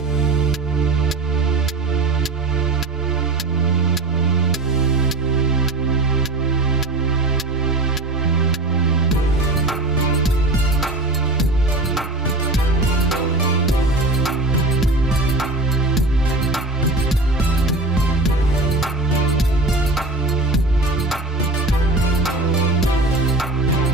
you.